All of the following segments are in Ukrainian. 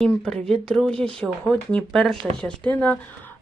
Всім привіт, друзі! Сьогодні перша частина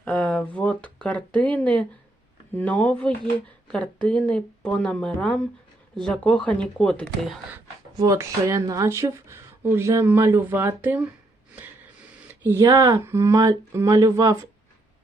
е, от картини нової картини по номерам Закохані котики. От що я почав уже малювати. Я ма- малював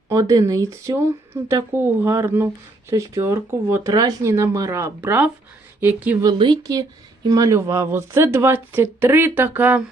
одиницю, таку гарну шестерку. От різні номера брав, які великі, і малював. Оце 23 така.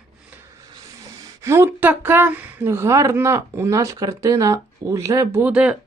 Ну, така гарна у нас картина вже буде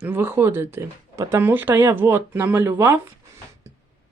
виходити. Тому що я от намалював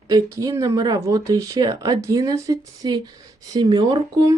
такі номера. От ще 11, сі- сімерку,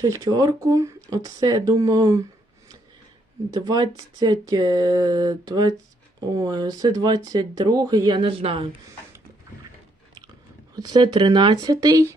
шестерку. Оце, я думаю, 20, е, 20, ой, це 22, я не знаю. Оце 13.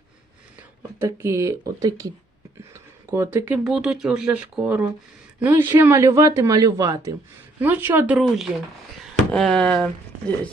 Отакі, отакі котики будуть уже скоро. Ну і ще малювати, малювати. Ну що, друзі, е,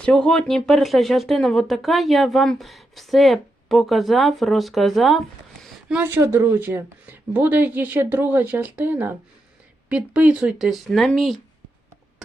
сьогодні перша частина от така. Я вам все показав, розказав. Ну що, друзі, буде ще друга частина. Підписуйтесь на мій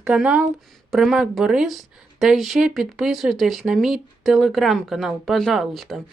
канал Примак Борис. Та ще підписуйтесь на мій телеграм-канал, пожалуйста.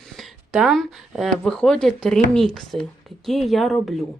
Там е, виходять ремікси, які я роблю.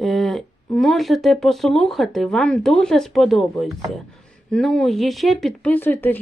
Е, можете послухати, вам дуже сподобається. Ну, і ще підписуйтесь,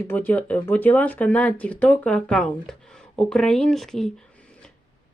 будь, ласка, на TikTok аккаунт. Український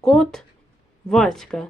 код Васька.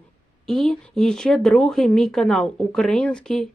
І ще другий мій канал Український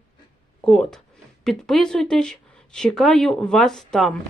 код. Підписуйтесь, чекаю вас там.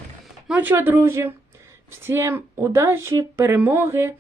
Ну що, друзі, всім удачі, перемоги.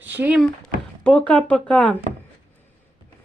Всім пока-пока.